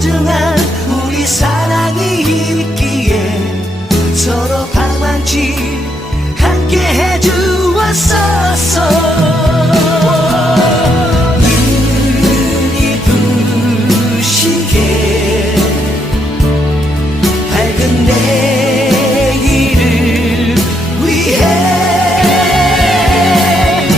소중한 우리 사랑이 있기에 서로 방망치